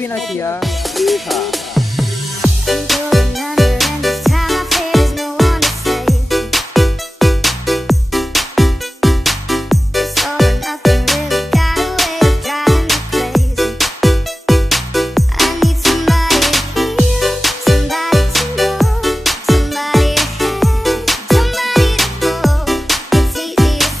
边那起啊？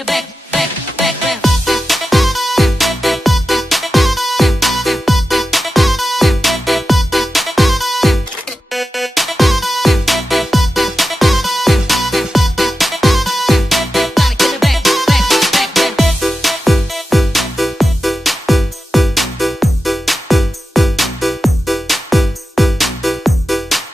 the back.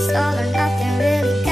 It's all or nothing, really